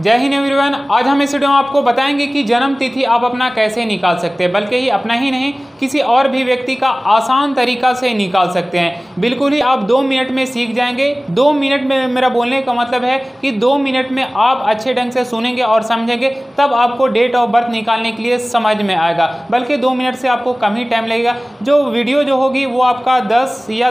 जय हिंद एवरीवन। आज हम इस वीडियो में आपको बताएँगे कि जन्म तिथि आप अपना कैसे निकाल सकते हैं। बल्कि ही अपना ही नहीं किसी और भी व्यक्ति का आसान तरीका से निकाल सकते हैं। बिल्कुल ही आप दो मिनट में सीख जाएँगे। दो मिनट में मेरा बोलने का मतलब है कि दो मिनट में आप अच्छे ढंग से सुनेंगे और समझेंगे, तब आपको डेट ऑफ़ बर्थ निकालने के लिए समझ में आएगा। बल्कि दो मिनट से आपको कम ही टाइम लगेगा। जो वीडियो जो होगी, वो आपका दस या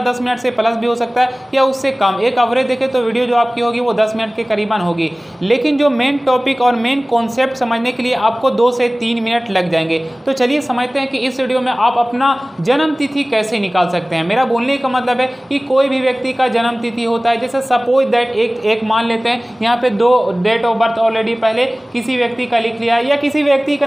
दस मिनट से प्लस भी हो सकता है या उससे कम। एक एवरेज देखें तो वीडियो जो आपकी होगी, वो दस मिनट के करीबन होगी। लेकिन जो मेन टॉपिक और मेन कॉन्सेप्ट समझने के लिए आपको दो से तीन मिनट लग जाएँगे। तो चलिए समझते हैं कि इस वीडियो में आप अपना जन्म तिथि कैसे निकाल सकते हैं? मेरा बोलने का मतलब है कि कोई भी व्यक्ति का जन्म तिथि होता है, जैसे सपोज़ दैट एक एक मान लेते हैं, यहाँ पे दो डेट ऑफ़ बर्थ ऑलरेडी पहले किसी व्यक्ति का लिख लिया या किसी व्यक्ति का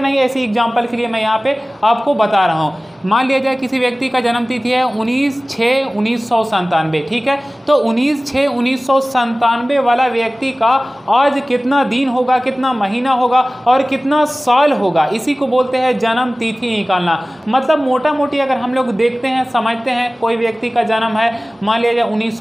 नहीं, ऐसी एग्ज़ाम्पल के लिए मैं यहाँ पे आपको बता रहा हूँ। मान लिया जाए किसी व्यक्ति का जन्म तिथि है उन्नीस छः उन्नीस सौ संतानवे ठीक है? तो उन्नीस छः उन्नीस सौ संतानवे वाला व्यक्ति का आज कितना दिन होगा, कितना महीना होगा और कितना साल होगा? इसी को बोलते हैं जन्म तिथि निकालना। मतलब मोटा मोटी अगर हम लोग देखते हैं, समझते हैं, कोई व्यक्ति का जन्म है, मान लिया जाए उन्नीस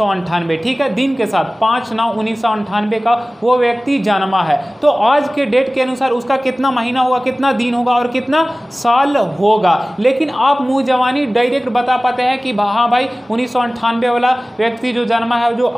ठीक है? दिन के साथ पाँच नौ उन्नीस का वो व्यक्ति जन्मा है। तो आज के डेट के अनुसार उसका कितना महीना होगा, कितना दिन होगा और कितना साल होगा? लेकिन आप आप मुँह जवानी डायरेक्ट बता पाते हैं कि हाँ भाई, उन्नीस वाला व्यक्ति जो जन्मा है, जो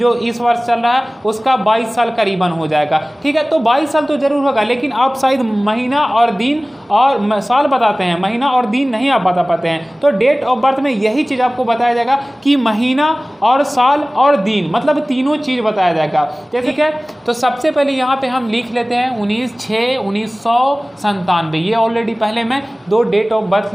जो इस वर्ष चल रहा है, उसका 22 साल करीबन हो जाएगा। ठीक है तो 22 साल तो ज़रूर होगा, लेकिन आप शायद महीना और दिन और साल बताते हैं, महीना और दिन नहीं आप बता पाते हैं। तो डेट ऑफ़ बर्थ में यही चीज़ आपको बताया जाएगा कि महीना और साल और दिन मतलब तीनों चीज़ बताया जाएगा। ठीक है तो सबसे पहले यहाँ पे हम लिख लेते हैं उन्नीस, छः, उन्नीस सौ संतानवे ये ऑलरेडी पहले मैं दो डेट ऑफ़ बर्थ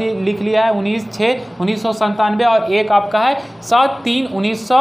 लिख लिया है, उन्नीस, छः, उन्नीस सौ संतानवे और एक आपका है, सात, तीन, उन्नीस सौ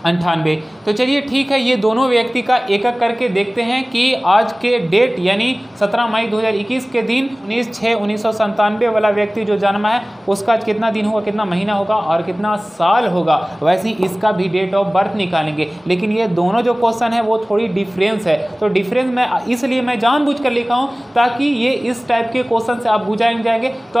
अंठानवे। तो चलिए ठीक है, ये दोनों व्यक्ति का एक एक करके देखते हैं कि आज के डेट यानी 17 मई 2021 के दिन उन्नीस छः उन्नीस वाला व्यक्ति जो जन्मा है, उसका कितना दिन होगा, कितना महीना होगा और कितना साल होगा, वैसे ही इसका भी डेट ऑफ़ बर्थ निकालेंगे। लेकिन ये दोनों जो क्वेश्चन है, वो थोड़ी डिफरेंस है। तो डिफरेंस मैं, इसलिए मैं जानबूझ कर लिखा हूँ, ताकि ये इस टाइप के क्वेश्चन से आप बुझाएँगे, जाएँगे तो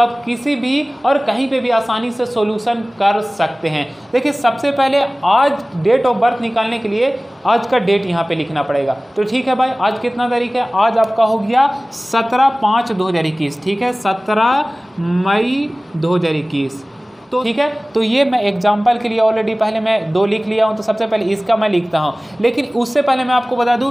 आप किसी भी और कहीं पर भी आसानी से सोल्यूशन कर सकते हैं। देखिए, सबसे पहले आज डेट ऑफ़ बर्थ निकालने के लिए आज का डेट यहाँ पे लिखना पड़ेगा। तो ठीक है भाई, आज कितना तारीख है? आज आपका हो गया सत्रह पाँच दो हज़ार इक्कीस। ठीक है, सत्रह मई दो हज़ार इक्कीस। तो ठीक है तो ये मैं एग्ज़ाम्पल के लिए ऑलरेडी पहले मैं दो लिख लिया हूँ तो सबसे पहले इसका मैं लिखता हूँ। लेकिन उससे पहले मैं आपको बता दूँ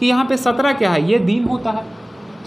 कि यहाँ पे सत्रह क्या है? ये दिन होता है।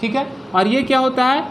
ठीक है, और ये क्या होता है?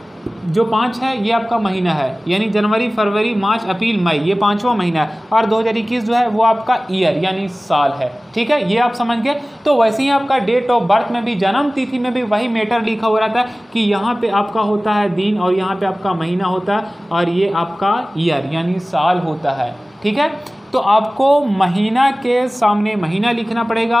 जो पाँच है, ये आपका महीना है। यानी जनवरी, फरवरी, मार्च, अप्रैल, मई, ये पाँचवा महीना है। और 2021 जो है, वो आपका ईयर, यानी साल है। ठीक है? ये आप समझ गए? तो वैसे ही आपका डेट ऑफ़ बर्थ में भी जन्म तिथि में भी वही मैटर लिखा हो रहा था कि यहाँ पे आपका होता है दिन और यहाँ पे आपका महीना होता है और ये आपका ईयर, यानी साल होता है। ठीक है? तो आपको महीना के सामने महीना लिखना पड़ेगा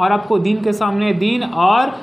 और आपको दिन के सामने दिन और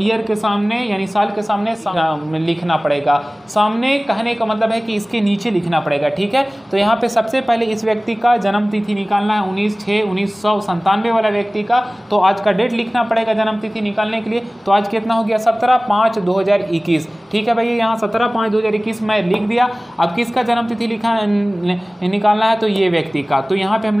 ईयर के सामने, यानी साल के सामने लिखना पड़ेगा। सामने कहने का मतलब है कि इसके नीचे लिखना पड़ेगा, ठीक है? तो यहाँ पे सबसे पहले इस व्यक्ति का जन्म तिथि निकालना है, उन्नीस छः उन्नीस सौ संतानवे वाला व्यक्ति का। तो आज का डेट लिखना पड़ेगा जन्म तिथि निकालने के लिए। तो आज कितना हो गया? सत्रह पाँच दो हज़ार इक्कीस। ठीक है भैया यहाँ सत्रह पाँच दो हज़ार इक्कीस मैं लिख दिया। अब किसका जन्म तिथि लिखा निकालना है तो ये व्यक्ति का। तो यहाँ पे हम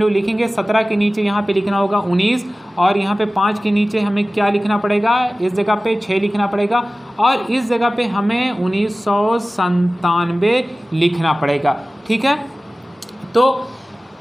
लोग लिखेंगे सत्रह के नीचे यहाँ पे लिखना होगा उन्नीस, और यहाँ पे पाँच के नीचे हमें क्या लिखना पड़ेगा? इस जगह पे छः लिखना पड़ेगा, और इस जगह पे हमें उन्नीस लिखना पड़ेगा। ठीक है? तो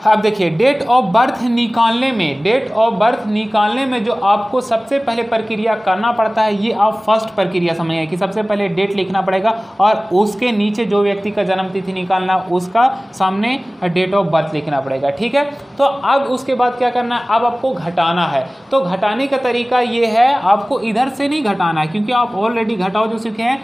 अब देखिए डेट ऑफ़ बर्थ निकालने में डेट ऑफ़ बर्थ निकालने में जो आपको सबसे पहले प्रक्रिया करना पड़ता है, ये आप फ़र्स्ट प्रक्रिया समझिए कि सबसे पहले डेट लिखना पड़ेगा और उसके नीचे जो व्यक्ति का जन्म तिथि निकालना उसका सामने डेट ऑफ़ बर्थ लिखना पड़ेगा, ठीक है? तो अब उसके बाद क्या करना है? अब आपको घटाना है। तो घटाने का तरीका ये है, आपको इधर से नहीं घटाना है, क्योंकि आप ऑलरेडी घटाओ जो सीखे हैं,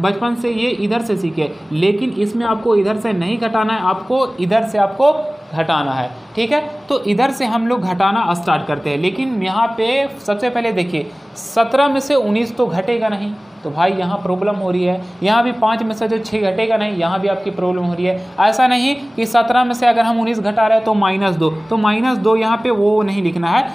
बचपन से ये इधर से सीखे, लेकिन इसमें आपको इधर से नहीं घटाना है, आपको इधर से आपको घटाना है, ठीक है? तो इधर से हम लोग घटाना स्टार्ट करते हैं। लेकिन यहाँ पे सबसे पहले देखिए, सत्रह में से उन्नीस तो घटेगा नहीं। तो भाई यहाँ प्रॉब्लम हो रही है। यहाँ भी पाँच में से जो छः घटेगा नहीं, यहाँ भी आपकी प्रॉब्लम हो रही है। ऐसा नहीं कि सत्रह में से अगर हम उन्नीस घटा रहे हैं तो माइनस दो। तो माइनस दो यहाँ पे वो नहीं लिखना है।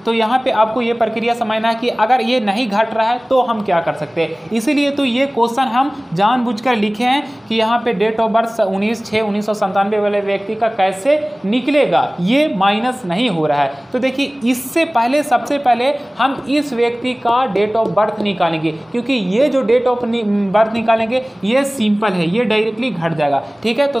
तो यहाँ पे आपको ये प्रक्रिया समझना है कि अगर ये नहीं घट रहा है तो हम क्या कर सकते हैं। इसीलिए तो ये क्वेश्चन हम जानबूझकर लिखे हैं कि यहाँ पे डेट ऑफ़ बर्थ उन्नीस छः उन्नीस वाले व्यक्ति का कैसे निकलेगा। ये माइनस नहीं हो रहा है। तो देखिए, इससे पहले, सबसे पहले हम इस व्यक्ति का डेट ऑफ़ बर्थ निकालेंगे। क्योंकि ये जो डेट ऑफ़ बर्थ निकालेंगे, ये सिंपल है, ये डायरेक्टली घट जाएगा। ठीक है? तो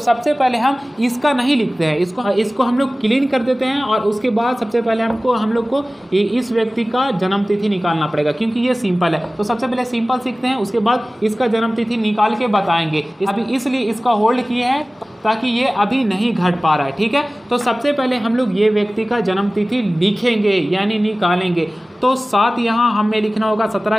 सबसे पहले हम इसका नहीं लिखते हैं। इसको इसको हम लोग क्लीन कर देते हैं और उसके बाद सबसे पहले हमको हम लोग को इस व्यक्ति का जन्म तिथि निकालना पड़ेगा, क्योंकि ये सिंपल है। तो सबसे पहले सिंपल सीखते हैं, उसके बाद इसका जन्म तिथि निकाल के बताएँगे। अभी इसलिए इसका होल्ड किए हैं ताकि ये अभी नहीं घट पा रहा है। ठीक है? तो सबसे पहले हम लोग ये व्यक्ति का जन्म तिथि लिखेंगे, यानी निकालेंगे। तो सात यहाँ हमें लिखना होगा, सत्रह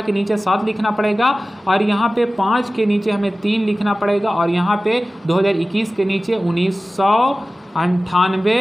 के नीचे सात लिखना पड़ेगा और यहाँ पे पाँच के नीचे हमें तीन लिखना पड़ेगा और यहाँ पे 2021 के नीचे उन्नीस सौ अंठानवे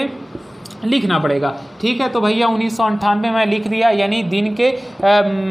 लिखना पड़ेगा। ठीक है तो भैया उन्नीस में लिख दिया, यानी दिन के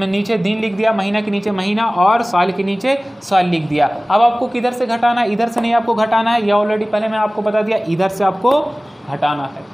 नीचे दिन लिख दिया, महीना के नीचे महीना और साल के नीचे साल लिख दिया। अब आपको किधर से घटाना है? इधर से नहीं आपको घटाना है या ऑलरेडी पहले मैं आपको बता दिया, इधर से आपको घटाना है।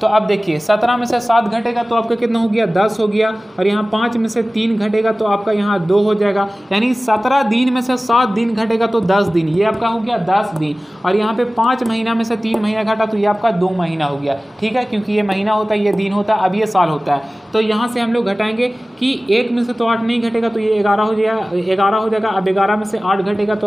तो अब देखिए, सत्रह में से सात घटेगा तो आपका कितना हो गया? दस हो गया। और यहाँ पाँच में से तीन घटेगा तो आपका यहाँ दो हो जाएगा। यानी सत्रह दिन में से सात दिन घटेगा तो दस दिन। ये आपका हो गया दस दिन। और यहाँ पे पाँच महीना में से तीन महीना घटा तो ये आपका दो महीना हो गया। ठीक है? क्योंकि ये महीना होता है, ये दिन होता है, अब ये साल होता है। तो यहाँ से हम लोग घटाएँगे कि एक में से तो आठ नहीं घटेगा तो ये ग्यारह हो जाएगा ग्यारह हो जाएगा। अब ग्यारह में से आठ घटेगा तो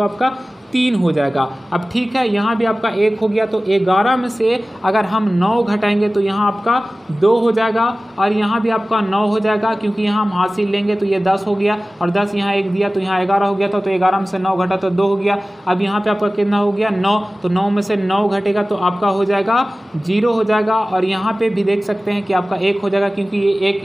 आपका तीन हो जाएगा। अब ठीक है, यहाँ भी आपका एक हो गया तो ग्यारह में से अगर हम नौ घटाएँगे तो यहाँ आपका दो हो जाएगा और यहाँ भी आपका नौ हो जाएगा, क्योंकि यहाँ हम हासिल लेंगे तो ये दस हो गया और दस यहाँ एक दिया तो यहाँ ग्यारह हो गया था तो ग्यारह में से नौ घटा तो दो हो गया। अब यहाँ पर आपका कितना हो गया? नौ। तो नौ में से नौ घटेगा तो आपका हो जाएगा ज़ीरो हो जाएगा और यहाँ पर भी देख सकते हैं कि आपका एक हो जाएगा, क्योंकि ये एक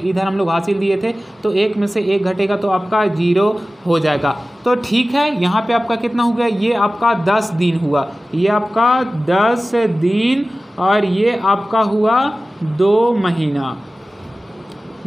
इधर हम लोग हासिल दिए थे तो एक में से एक घटेगा तो आपका ज़ीरो हो जाएगा। तो ठीक है, यहाँ पे आपका कितना हो गया? ये आपका दस दिन हुआ। ये आपका दस दिन और ये आपका हुआ दो महीना।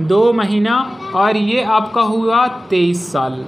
दो महीना और ये आपका हुआ तेईस साल।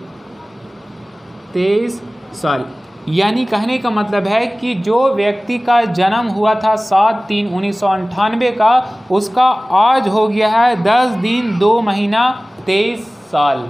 तेईस साल। यानी कहने का मतलब है कि जो व्यक्ति का जन्म हुआ था सात तीन उन्नीस सौ अंठानवे का, उसका आज हो गया है दस दिन दो महीना तेईस साल।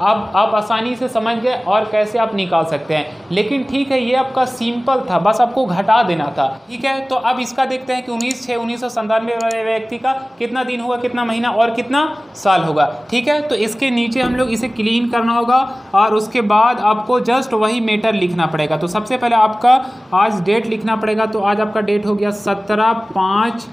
अब आप आसानी से समझ गए और कैसे आप निकाल सकते हैं। लेकिन ठीक है, ये आपका सिंपल था, बस आपको घटा देना था। ठीक है तो अब इसका देखते हैं कि उन्नीस छः उन्नीस सौ संतानवे वाले व्यक्ति का कितना दिन होगा कितना महीना और कितना साल होगा। ठीक है तो इसके नीचे हम लोग इसे क्लीन करना होगा और उसके बाद आपको जस्ट वही मेटर लिखना पड़ेगा। तो सबसे पहले आपका आज डेट लिखना पड़ेगा। तो आज आपका डेट हो गया सत्रह पाँच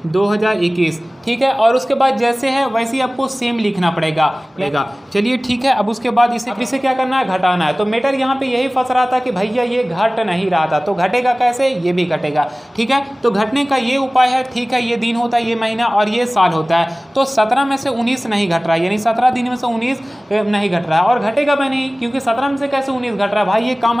2021 ठीक है? और उसके बाद जैसे है, वैसे ही आपको सेम लिखना पड़ेगा। लेगा चलिए ठीक है, अब उसके बाद इसे इसे क्या करना है? घटाना है। तो मेटर यहाँ पे यही फंस रहा था कि भैया ये घट नहीं रहा था। तो घटेगा कैसे? ये भी घटेगा। ठीक है? तो घटने का ये उपाय है, ठीक है, ये दिन होता है, ये महीना और ये साल होता है। तो सत्रह में से उन्नीस नहीं घट रहा है। यानी सत्रह दिन में से उन्नीस नहीं घट रहा है। और घटेगा मैं नहीं, क्योंकि सत्रह में से कैसे उन्नीस घट रहा है? भाई, ये कम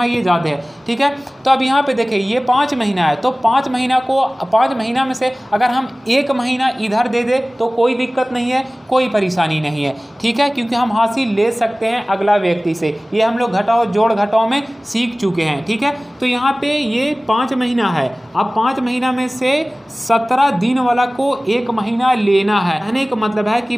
है, ये ज़्यादा है। ठीक है? तो अब यहाँ पे देखिए, ये पाँच महीना है। तो पाँच महीना को, पाँच महीना में से अगर हम एक महीना इधर दे दे तो कोई दिक्कत नहीं है, कोई परेशानी नहीं है। ठीक है? क्योंकि हम हासिल ले सकते हैं अगला व्यक्ति से। ये हम लोग घटाओ, जोड़ घटाओ में सीख चुके हैं। ठीक है? तो यहाँ पे ये पाँच महीना है। अब पाँच महीना में से सत्रह दिन वाला को एक महीना लेना है। कहने का मतलब है कि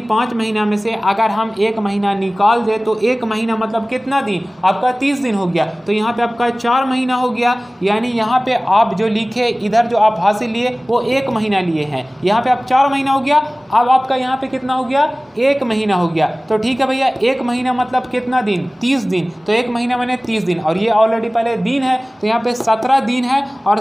पाँच महीना में से अगर हम एक महीना निकाल दे तो एक महीना मतलब कितना दिन? आपका तीस दिन हो गया। तो यहाँ पे आपका चार महीना हो गया। यानी यहाँ पे आप जो लिखे, इधर जो आप हासिल लिए, वो एक महीना लिए हैं। यहाँ पे आप चार महीना गया? अब आपका यहाँ पे कितना हो गया? एक महीना हो गया। तो ठीक है भैया एक महीना मतलब कितना दिन? तीस दिन। तो एक महीना मैंने तीस दिन। और ये ऑलरेडी पहले दिन है तो यहाँ पे सत्रह दिन है और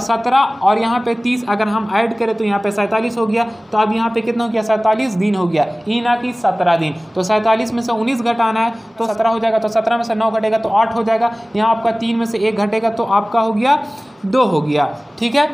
सत्रह और यहाँ पे तीस अगर हम ऐड करें तो यहाँ पे सैंतालीस हो गया। तो अब यहाँ पे कितना हो गया? सैंतालीस दिन हो गया। ई ना कि सत्रह दिन। तो सैंतालीस में से उन्नीस घटाना है तो सत्रह हो जाएगा तो सत्रह में से नौ घटेगा तो आठ हो जाएगा। यहाँ आपका तीन में से एक घटेगा तो आपका हो गया दो हो गया। ठीक है?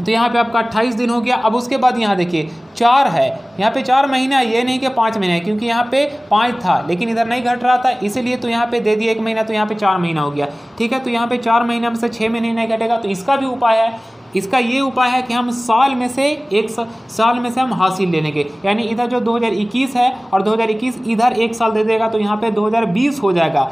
तो यहाँ पे आपका अट्ठाईस दिन हो गया। अब उसके बाद यहाँ देखिए, चार है। यहाँ पे चार महीना है, ये नहीं कि पाँच महीना है, क्योंकि यहाँ पे पाँच था, लेकिन इधर नहीं घट रहा था, इसीलिए तो यहाँ पे दे दिया एक महीना तो यहाँ पे चार महीना हो गया। ठीक है तो यहाँ पे चार महीने में से छः महीने नहीं घटेगा तो इसका भी उपाय है इसका ये उपाय है कि हम साल में से एक साल में से हम हासिल ले लेंगे। यानी इधर जो 2021 है और 2021 इधर एक साल दे देगा तो यहाँ पे 2020 हो जाएगा।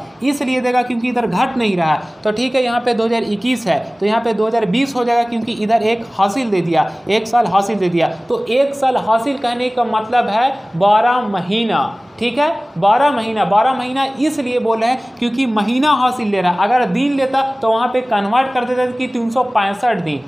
इसलिए देगा क्योंकि इधर घट नहीं रहा। तो ठीक है, यहाँ पे 2021 है तो यहाँ पे 2020 हो जाएगा क्योंकि इधर एक हासिल दे दिया, एक साल हासिल दे दिया। तो एक साल हासिल कहने का मतलब है बारह महीना। ठीक है? बारह महीना। बारह महीना इसलिए बोल रहे हैं क्योंकि महीना हासिल ले रहा। है अगर दिन लेता तो वहाँ पे कन्वर्ट कर देता कि तीन सौ पैंसठ दिन।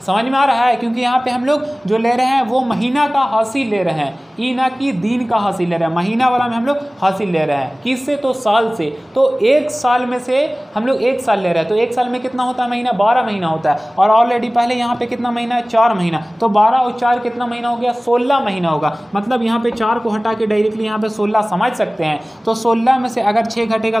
समझ में आ रहा है? क्योंकि यहाँ पे हम लोग जो ले रहे हैं, वो महीना का हासिल ले रहे हैं। ई ना कि दिन का हासिल ले रहे हैं। महीना वाला में हम लोग हासिल ले रहे हैं। किससे? तो साल से। तो एक साल में से हम लोग एक साल ले रहे हैं। तो एक साल में कितना होता है महीना? बारह महीना होता है। और ऑलरेडी पहले यहाँ पे कितना महीना है? चार महीना। तो बारह और चार कितना महीना हो गया? सोलह महीना होगा। मतलब यहाँ पे चार को हटा के डायरेक्टली यहाँ पे सोलह समझ सकते हैं। तो सोलह में से अगर छः घटेगा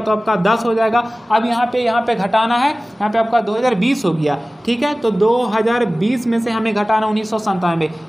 तो आपका दस हो जाएगा। अब यहाँ पे यहाँ पे घटाना है। यहाँ पे आपका दो हज़ार बीस हो गया। ठीक है? तो दो में से हमें घटाना उन्नीस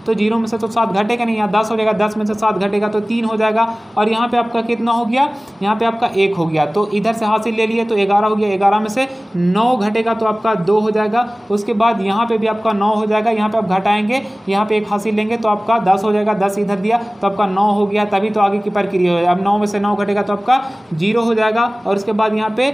तो ज़ीरो में से तो सात घटेगा नहीं। यहाँ दस हो जाएगा, दस में से सात घटेगा तो तीन हो जाएगा। और यहाँ पे आपका कितना हो गया? यहाँ पे आपका एक हो गया। तो इधर से हासिल ले लिए तो ग्यारह हो गया। ग्यारह में से नौ घटेगा तो आपका दो हो जाएगा। उसके बाद यहाँ पे भी आपका नौ हो जाएगा। यहाँ पे आप घटाएँगे। यहाँ पे एक हासिल लेंगे तो आपका दस हो जाएगा। दस इधर दिया तो आपका नौ हो गया। तभी तो आगे की प्रक्रिया हो अब नौ में से नौ घटेगा तो आपका ज़ीरो हो जाएगा। और उसके बाद यहाँ पे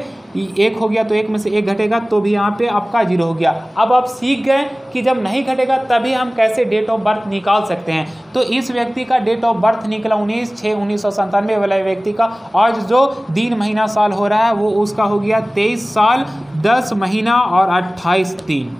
एक हो गया तो एक में से एक घटेगा तो भी यहाँ पे आपका ज़ीरो हो गया। अब आप सीख गए कि जब नहीं घटेगा तभी हम कैसे डेट ऑफ़ बर्थ निकाल सकते हैं। तो इस व्यक्ति का डेट ऑफ़ बर्थ निकला उन्नीस छः उन्नीस सौ संतानवे वाला व्यक्ति का। आज जो दिन महीना साल हो रहा है, वो उसका हो गया तेईस साल, दस महीना और अट्ठाईस दिन।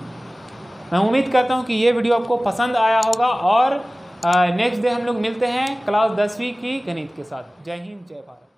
मैं उम्मीद करता हूँ कि ये वीडियो आपको पसंद आया होगा और नेक्स्ट डे हम लोग मिलते हैं क्लास दसवीं की गणित के साथ। जय हिंद, जय भारत।